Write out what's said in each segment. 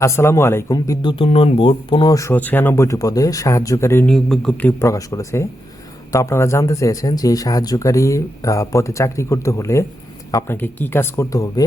আসসালামু আলাইকুম। বিদ্যুৎ উন্নয়ন বোর্ড পনেরোশো ছিয়ানব্বইটি পদে সাহায্যকারী নিয়োগ বিজ্ঞপ্তি প্রকাশ করেছে। তো আপনারা জানতে চেয়েছেন যে সাহায্যকারী পদে চাকরি করতে হলে আপনাকে কি কাজ করতে হবে?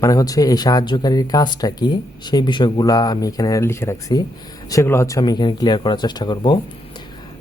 মানে হচ্ছে এই সাহায্যকারীর কাজটা কি? সেই বিষয়গুলো আমি এখানে লিখে রাখছি। সেগুলো হচ্ছে আমি এখানে ক্লিয়ার করার চেষ্টা করব।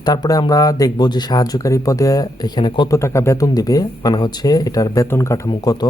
তারপরে আমরা দেখব যে সাহায্যকারী পদে এখানে কত টাকা বেতন দিবে। মানে হচ্ছে এটার বেতন কাঠামো কত।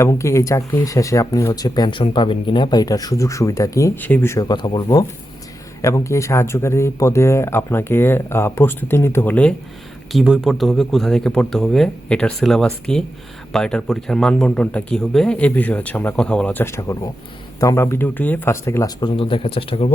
এবং কি এই চাকরির শেষে আপনি হচ্ছে পেনশন পাবেন কিনা বা এটার সুযোগ সুবিধা কি, সেই বিষয়ে কথা বলব। এবং কি সাহায্যকারী পদে আপনাকে প্রস্তুতি নিতে হলে কি বই পড়তে হবে, কোথা থেকে পড়তে হবে, এটার সিলেবাস কি বা এটার পরীক্ষার মানবন্টনটা কি হবে এই বিষয়ে হচ্ছে আমরা কথা বলার চেষ্টা করব। তো আমরা ভিডিওটি ফার্স্ট থেকে লাস্ট পর্যন্ত দেখার চেষ্টা করব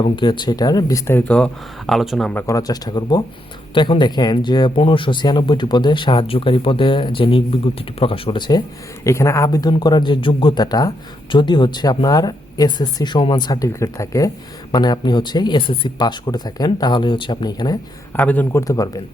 এবং কি হচ্ছে এটার বিস্তারিত আলোচনা আমরা করার চেষ্টা করব। তো এখন দেখেন যে পনেরোশো ছিয়ানব্বইটি পদে, সাহায্যকারী পদে যে নিয়োগ বিজ্ঞপ্তিটি প্রকাশ করেছে, এখানে আবেদন করার যে যোগ্যতাটা, যদি হচ্ছে আপনার এসএসসি সমান সার্টিফিকেট থাকে মানে আপনি হচ্ছে এসএসসি পাস করে থাকেন, তাহলে হচ্ছে আপনি এখানে আবেদন করতে পারবেন।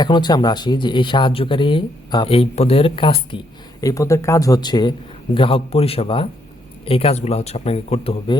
এখন হচ্ছে আমরা আসি যে এই সাহায্যকারী এই পদের কাজ কি? এই পদের কাজ হচ্ছে গ্রাহক পরিষেবা। এই কাজগুলো হচ্ছে আপনাকে করতে হবে।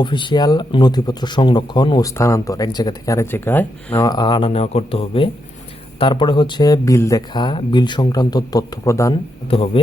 অফিসিয়াল নথিপত্র সংরক্ষণ ও স্থানান্তর, এক জায়গা থেকে আরেক জায়গায় আনা নেওয়া করতে হবে। তারপরে হচ্ছে বিল দেখা, বিল সংক্রান্ত তথ্য প্রদান করতে হবে।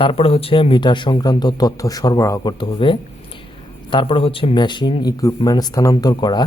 তারপরে হচ্ছে মিটার সংক্রান্ত তথ্য সরবরাহ করতে হবে। তারপরে হচ্ছে মেশিন, ইকুইপমেন্ট স্থানান্তর করা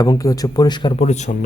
এবং কি হচ্ছে পরিষ্কার পরিচ্ছন্ন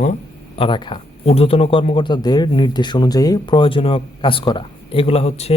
রাখা। ঊর্ধ্বতন কর্মকর্তাদের নির্দেশ অনুযায়ী প্রয়োজনীয় কাজ করা। এগুলা হচ্ছে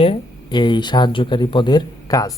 এই সাহায্যকারী পদের কাজ।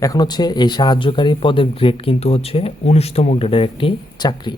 এখন হচ্ছে এই সাহায্যকারী পদের গ্রেড কিন্তু হচ্ছে উনিশতম গ্রেডের একটি চাকরি।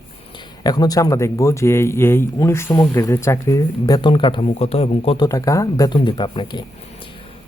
এখন হচ্ছে আমরা দেখব যে এই- উনিশতম গ্রেডের চাকরির বেতন কাঠামো কত এবং কত টাকা বেতন দেবে আপনাকে।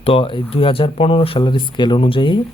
তো দুই হাজার পনেরো সালের স্কেল অনুযায়ী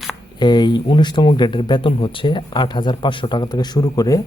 এই উনিশতম গ্রেডের বেতন হচ্ছে আট হাজার পাঁচশো টাকা থেকে শুরু করে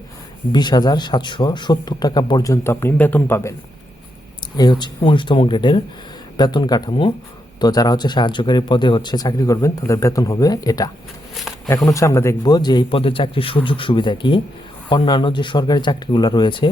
বিশ হাজার সাতশো সত্তর টাকা পর্যন্ত আপনি বেতন পাবেন। এই হচ্ছে উনিশতম গ্রেডের বেতন কাঠামো। তো যারা হচ্ছে সাহায্যকারী পদে হচ্ছে চাকরি করবেন, তাদের বেতন হবে এটা। এখন হচ্ছে আমরা দেখব যে এই পদে চাকরির সুযোগ সুবিধা কি। অন্যান্য যে সরকারি চাকরিগুলো রয়েছে,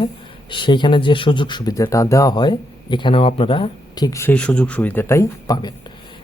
সেইখানে যে সুযোগ সুবিধাটা দেওয়া হয়, এখানেও আপনারা ঠিক সেই সুযোগ সুবিধাটাই পাবেন।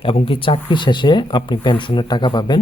এবং কি চাকরি শেষে আপনি পেনশনের টাকা পাবেন,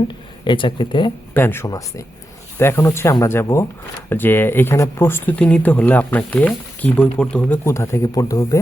এই চাকরিতে পেনশন আছে। তো এখন হচ্ছে আমরা যাব যে এখানে প্রস্তুতি নিতে হলে আপনাকে কি বই পড়তে হবে, কোথা থেকে পড়তে হবে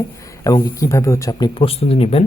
এবং কীভাবে হচ্ছে আপনি প্রস্তুতি নেবেন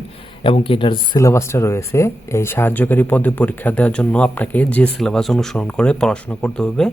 এবং কি এটার সিলেবাসটা রয়েছে, এই সাহায্যকারী পদে পরীক্ষা দেওয়ার জন্য আপনাকে যে সিলেবাস অনুসরণ করে পড়াশোনা করতে হবে,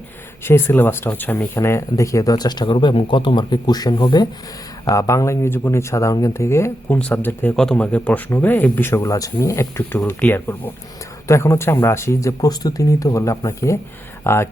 সেই সিলেবাসটা হচ্ছে আমি এখানে দেখিয়ে দেওয়ার চেষ্টা করব এবং কত মার্কের কোশ্চেন হবে বাংলা, ইংরেজি, গণিত, সাধারণ জ্ঞান থেকে কোন সাবজেক্ট থেকে কত মার্কের প্রশ্ন হবে, এই বিষয়গুলো আছে আমি একটু একটু করে ক্লিয়ার করব। তো এখন হচ্ছে আমরা আসি যে প্রস্তুতি নিতে হলে আপনাকে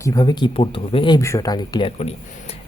কীভাবে কি পড়তে হবে, এই বিষয়টা আগে ক্লিয়ার করি।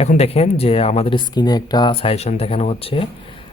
এখন দেখেন যে আমাদের স্ক্রিনে একটা সাজেশন দেখানো হচ্ছে।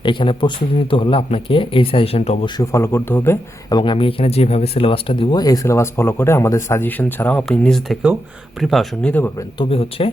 এখানে প্রস্তুতি নিতে হলে আপনাকে এই সাজেশনটা অবশ্যই ফলো করতে হবে এবং আমি এখানে যেভাবে সিলেবাসটা দিব, এই সিলেবাস ফলো করে আমাদের সাজেশন ছাড়াও আপনি নিজ থেকেও প্রিপারেশন নিতে পারবেন। তবে হচ্ছে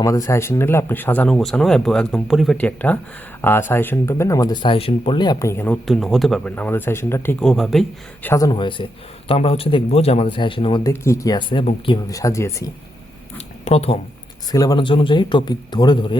আমাদের সাজেশন নিলে আপনি সাজানো গোছানো এবং একদম পরিপাটি একটা সাজেশন পাবেন। আমাদের সাজেশন পড়লে আপনি এখানে উত্তীর্ণ হতে পারবেন। আমাদের সাজেশনটা ঠিক ওভাবেই সাজানো হয়েছে। তো আমরা হচ্ছে দেখব যে আমাদের সাজেশনের মধ্যে কি কি আছে এবং কীভাবে সাজিয়েছি। প্রথম সিলেবাস অনুযায়ী টপিক ধরে ধরে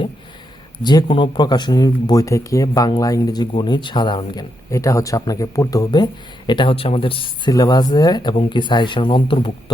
যে কোনো প্রকাশনীর বই থেকে বাংলা ইংরেজি গণিত সাধারণ জ্ঞান। এটা হচ্ছে আপনাকে পড়তে হবে। এটা হচ্ছে আমাদের সিলেবাসে এবং কি সাজেশন অন্তর্ভুক্ত।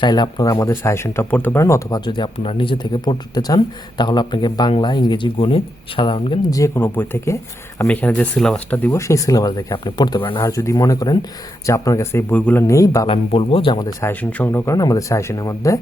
চাইলে আপনারা আমাদের সাজেশনটা পড়তে পারেন অথবা যদি আপনারা নিজে থেকে পড়তে চান, তাহলে আপনাকে বাংলা, ইংরেজি, গণিত, সাধারণ জ্ঞান যে কোনো বই থেকে আমি এখানে যে সিলেবাসটা দিব, সেই সিলেবাস দেখে আপনি পড়তে পারেন। আর যদি মনে করেন যে আপনার কাছে এই বইগুলো নেই, বা আমি বলব যে আমাদের সাজেশন সংগ্রহ করেন, আমাদের সাজেশনের মধ্যে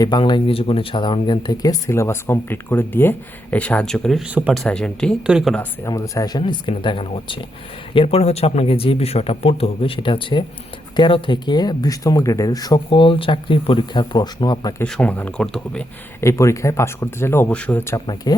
এই বাংলা, ইংরেজি, গণিত, সাধারণ জ্ঞান থেকে সিলেবাস কমপ্লিট করে দিয়ে এই সাহায্যকারী সুপার সাজেশনটি তৈরি করা আছে। আমাদের সাজেশন স্ক্রিনে দেখানো হচ্ছে। এরপরে হচ্ছে আপনাকে যে বিষয়টা পড়তে হবে সেটা হচ্ছে তেরো থেকে বিশতম গ্রেডের সকল চাকরির পরীক্ষার প্রশ্ন আপনাকে সমাধান করতে হবে। এই পরীক্ষায় পাশ করতে চাইলে অবশ্যই হচ্ছে আপনাকে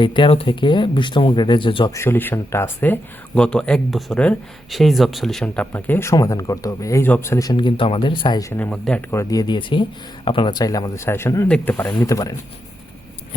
এই তেরো থেকে বিশতম গ্রেডের যে জব সলিউশনটা আছে, গত এক বছরের সেই জব সলিউশনটা আপনাকে সমাধান করতে হবে। এই জব সলিউশন কিন্তু আমাদের সাজেশনের মধ্যে অ্যাড করে দিয়ে দিয়েছি। আপনারা চাইলে আমাদের সাজেশন দেখতে পারেন, নিতে পারেন।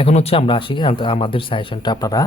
এখন হচ্ছে আমরা আসি, আমাদের সাজেশনটা আপনারা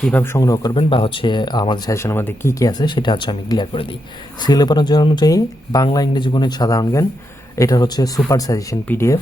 কীভাবে সংগ্রহ করবেন বা হচ্ছে আমাদের সাজেশনের মধ্যে কী কী আছে সেটা হচ্ছে আমি ক্লিয়ার করে দিই। সিলেবাস অনুযায়ী বাংলা, ইংরেজি গণিত সাধারণ জ্ঞান এটা হচ্ছে সুপার সাজেশন পিডিএফ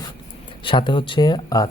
সাথে হচ্ছে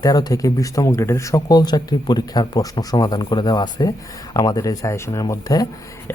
তেরো থেকে বিশতম গ্রেডের সকল চাকরির পরীক্ষার প্রশ্ন সমাধান করে দেওয়া আছে আমাদের এই সাজেশনের মধ্যে।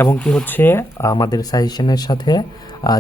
এবং কি হচ্ছে, আমাদের সাজেশনের সাথে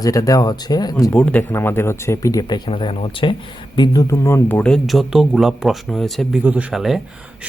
যেটা দেওয়া হচ্ছে, বোর্ড দেখেন আমাদের হচ্ছে পিডিএফটা এখানে দেখানো হচ্ছে। বিদ্যুৎ উন্নয়ন বোর্ডে যতগুলা প্রশ্ন হয়েছে বিগত সালে,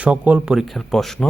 সকল পরীক্ষার প্রশ্ন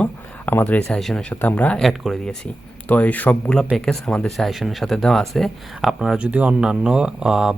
আমাদের এই সাজেশনের সাথে আমরা অ্যাড করে দিয়েছি। তো এই সবগুলা প্যাকেজ আমাদের সাজেশনের সাথে দেওয়া আছে। আপনারা যদি অন্যান্য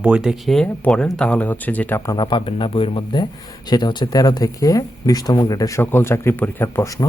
বই দেখে পড়েন, তাহলে হচ্ছে যেটা আপনারা পাবেন না বইয়ের মধ্যে, সেটা হচ্ছে তেরো থেকে বিশতম গ্রেডের সকল চাকরি পরীক্ষার প্রশ্ন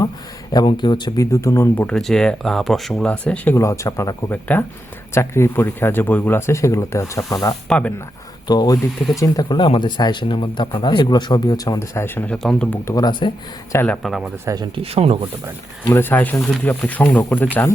এবং কি হচ্ছে বিদ্যুৎ উন্নয়ন বোর্ডের যে প্রশ্নগুলো আছে, সেগুলো হচ্ছে আপনারা খুব একটা চাকরির পরীক্ষার যে বইগুলো আছে, সেগুলোতে হচ্ছে আপনারা পাবেন না। তো ওই দিক থেকে চিন্তা করলে আমাদের সাজেশনের মধ্যে আপনারা এগুলো সবই হচ্ছে আমাদের সাজেশনের সাথে অন্তর্ভুক্ত করা আছে। চাইলে আপনারা আমাদের সাজেশনটি সংগ্রহ করতে পারেন। আমাদের সাজেশন যদি আপনি সংগ্রহ করতে চান,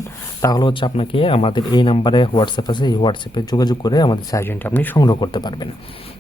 তাহলে হচ্ছে আপনাকে আমাদের এই নাম্বারে হোয়াটসঅ্যাপ আছে। এই হোয়াটসঅ্যাপে যোগাযোগ করে আমাদের সাজেশনটি আপনি সংগ্রহ করতে পারবেন।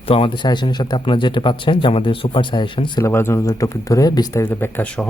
তো আমাদের সাজেশনের সাথে আপনারা যেটা পাচ্ছেন যে আমাদের সুপার সাজেশন সিলেবাস টপিক ধরে বিস্তারিত ব্যাখ্যা সহ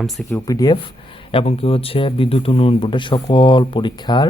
এমসিকিউ পিডিএফ এবং কি হচ্ছে? বিদ্যুৎ উন্নয়ন বোর্ডের সকল পরীক্ষার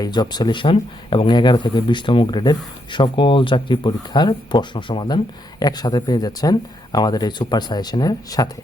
এই জব সলিউশন এবং এগারো থেকে বিশতম গ্রেডের সকল চাকরি পরীক্ষার প্রশ্ন সমাধান একসাথে পেয়ে যাচ্ছেন আমাদের এই সুপার সাজেশনের সাথে।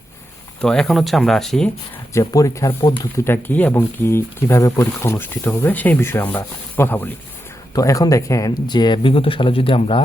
তো এখন হচ্ছে আমরা আসি যে পরীক্ষার পদ্ধতিটা কি এবং কি, কীভাবে পরীক্ষা অনুষ্ঠিত হবে সেই বিষয়ে আমরা কথা বলি। তো এখন দেখেন যে বিগত সালে যদি আমরা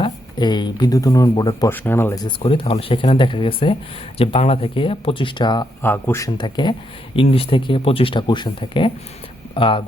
এই বিদ্যুৎ উন্নয়ন বোর্ডের প্রশ্ন অ্যানালাইসিস করি, তাহলে সেখানে দেখা গেছে যে বাংলা থেকে পঁচিশটা কোশ্চেন থাকে, ইংলিশ থেকে পঁচিশটা কোশ্চেন থাকে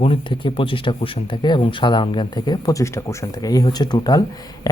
গণিত থেকে পঁচিশটা কোশ্চেন থাকে এবং সাধারণ জ্ঞান থেকে পঁচিশটা কোশ্চেন থাকে। এই হচ্ছে টোটাল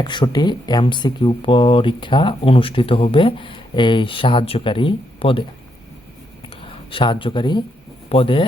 একশোটি এমসিকিউ পরীক্ষা অনুষ্ঠিত হবে এই সাহায্যকারী পদে। সাহায্যকারী পদে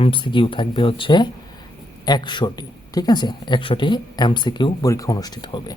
এমসিকিউ থাকবে হচ্ছে একশোটি। ঠিক আছে? একশোটি এমসিকিউ পরীক্ষা অনুষ্ঠিত হবে।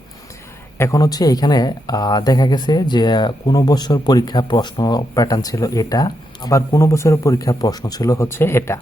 এখন হচ্ছে এখানে দেখা গেছে যে কোনো বছর পরীক্ষা প্রশ্ন প্যাটার্ন ছিল এটা, আবার কোনো বছরের পরীক্ষার প্রশ্ন ছিল হচ্ছে এটা।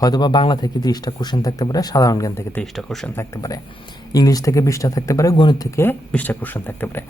হয়তোবা বাংলা থেকে তিরিশটা কোশ্চেন থাকতে পারে, সাধারণ জ্ঞান থেকে তিরিশটা কোশ্চেন থাকতে পারে, ইংলিশ থেকে বিশটা থাকতে পারে, গণিত থেকে বিশটা কোশ্চেন থাকতে পারে।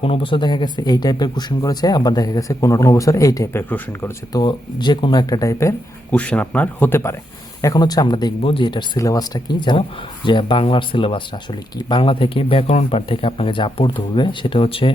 কোনো বছর দেখা গেছে এই টাইপের কোশ্চেন করেছে, আবার দেখা গেছে কোনো কোনো বছর এই টাইপের কোশ্চেন করেছে। তো যে কোনো একটা টাইপের কোশ্চেন আপনার হতে পারে। এখন হচ্ছে আমরা দেখব যে এটার সিলেবাসটা কি জানো যে বাংলার সিলেবাসটা আসলে কি। বাংলা থেকে ব্যাকরণ পাঠ থেকে আপনাকে যা পড়তে হবে সেটা হচ্ছে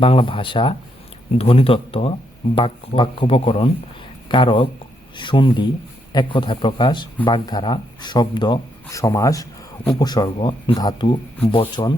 বাংলা ভাষা ধ্বনিতত্ত্ব বাক্য বাক্যবকরণ কারক সন্ধি এক কথায় প্রকাশ বাগধারা শব্দ সমাস উপসর্গ ধাতু বচন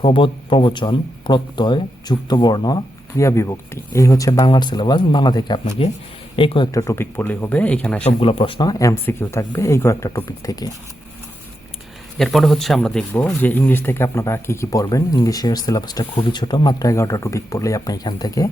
প্রবদ প্রবচন প্রত্যয় যুক্তবর্ণ ক্রিয়া বিভক্তি এই হচ্ছে বাংলার সিলেবাস বাংলা থেকে আপনাকে এই কয়েকটা টপিক পড়লেই হবে। এখানে সবগুলো প্রশ্ন এমসিকিউ থাকবে এই কয়েকটা টপিক থেকে। এরপরে হচ্ছে আমরা দেখব যে ইংলিশ থেকে আপনারা কি কি পড়বেন। ইংলিশের সিলেবাসটা খুবই ছোট মাত্র এগারোটা টপিক পড়লেই আপনি এখান থেকে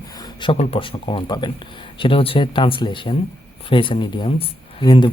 সকল প্রশ্ন কমন পাবেন। সেটা হচ্ছে translation phrase and idioms the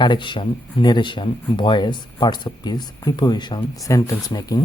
correction narration voice parts of speech preposition sentence making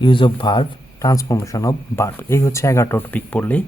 use of verb transformation of verb এই হচ্ছে এগারোটা টপিক পড়লেই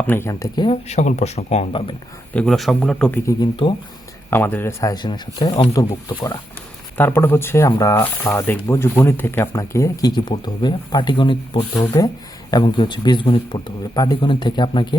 আপনি এখান থেকে সকল প্রশ্ন কমন পাবেন। তো এগুলো সবগুলো টপিকই কিন্তু আমাদের সাজেশনের সাথে অন্তর্ভুক্ত করা। তারপরে হচ্ছে আমরা দেখব যে গণিত থেকে আপনাকে কি কি পড়তে হবে, পাটিগণিত পড়তে হবে এবং কি হচ্ছে বীজগণিত পড়তে হবে। পাটিগণিত থেকে আপনাকে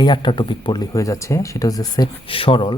এই আটটা টপিক পড়লে হয়ে যাচ্ছে। সেটা হচ্ছে সেট, সরল,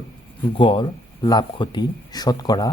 গড়, লাভ ক্ষতি, শতকরা,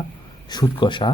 সুদ কষা,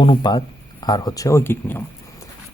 অনুপাত আর হচ্ছে ঐকিক নিয়ম।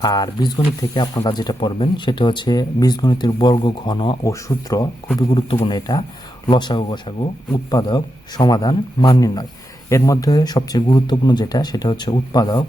আর বীজগণিত থেকে আপনারা যেটা পড়বেন, সেটা হচ্ছে বীজগণিতের বর্গ, ঘন ও সূত্র। খুবই গুরুত্বপূর্ণ এটা। লসাগু, গসাগু, উৎপাদক, সমাধান, মান নির্ণয়। এর মধ্যে সবচেয়ে গুরুত্বপূর্ণ যেটা, সেটা হচ্ছে উৎপাদক,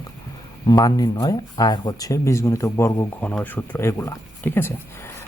মান নির্ণয় আর হচ্ছে বীজগণিত বর্গ, ঘন সূত্র, এগুলা। ঠিক আছে?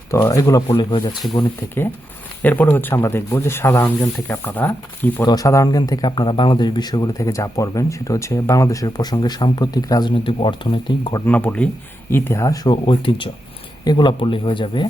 তো এগুলো পড়লে হয়ে যাচ্ছে গণিত থেকে। এরপরে হচ্ছে আমরা দেখব যে সাধারণ জ্ঞান থেকে আপনারা কি পড়ো সাধারণ জ্ঞান থেকে আপনারা বাংলাদেশ বিষয়গুলি থেকে যা পড়বেন, সেটা হচ্ছে বাংলাদেশের প্রসঙ্গে সাম্প্রতিক রাজনৈতিক অর্থনৈতিক ঘটনাবলী, ইতিহাস ও ঐতিহ্য। এগুলো পড়লেই হয়ে যাবে।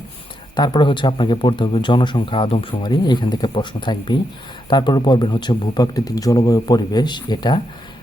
তারপরে হচ্ছে আপনাকে পড়তে হবে জনসংখ্যা আদমশুমারি এখান থেকে প্রশ্ন থাকবেই। তারপরে পড়বেন হচ্ছে ভূপ্রাকৃতিক জলবায়ু পরিবেশ, এটা।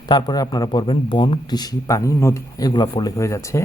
তারপরে আপনারা পড়বেন বন, কৃষি, পানি, নদী, এগুলো পড়লে হয়ে যাচ্ছে।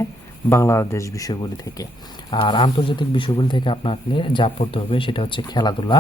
বাংলাদেশ বিষয়গুলি থেকে। আর আন্তর্জাতিক বিষয়গুলি থেকে আপনাকে যা পড়তে হবে সেটা হচ্ছে খেলাধুলা,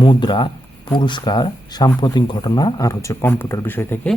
মুদ্রা, পুরস্কার, সাম্প্রতিক ঘটনা আর হচ্ছে কম্পিউটার বিষয় থেকে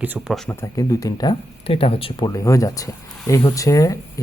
কিছু প্রশ্ন থাকে, দুই, তিনটা। তো এটা হচ্ছে পড়লেই হয়ে যাচ্ছে। এই হচ্ছে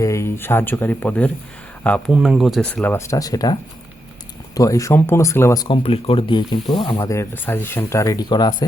এই সাহায্যকারী পদের পূর্ণাঙ্গ যে সিলেবাসটা সেটা তো এই সম্পূর্ণ সিলেবাস কমপ্লিট করে দিয়ে কিন্তু আমাদের সাজেশনটা রেডি করা আছে।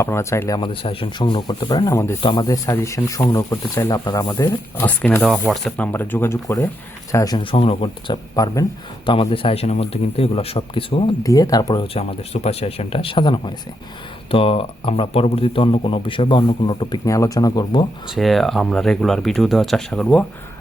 আপনারা চাইলে আমাদের সাজেশন সংগ্রহ করতে পারেন। আমাদের তো আমাদের সাজেশন সংগ্রহ করতে চাইলে আপনারা আমাদের স্ক্রিনে দেওয়া হোয়াটসঅ্যাপ নাম্বারে যোগাযোগ করে সাজেশন সংগ্রহ করতে পারবেন। তো আমাদের সাজেশনের মধ্যে কিন্তু এগুলো সব কিছু দিয়ে তারপরে হচ্ছে আমাদের সুপার সাজেশনটা সাজানো হয়েছে। তো আমরা পরবর্তীতে অন্য কোনো বিষয় বা অন্য কোনো টপিক নিয়ে আলোচনা করব, যে আমরা রেগুলার ভিডিও দেওয়ার চেষ্টা করব।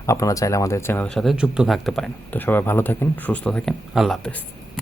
আপনারা চাইলে আমাদের চ্যানেলের সাথে যুক্ত থাকতে পারেন। তো সবাই ভালো থাকেন, সুস্থ থাকেন, আল্লাহ হাফেজ।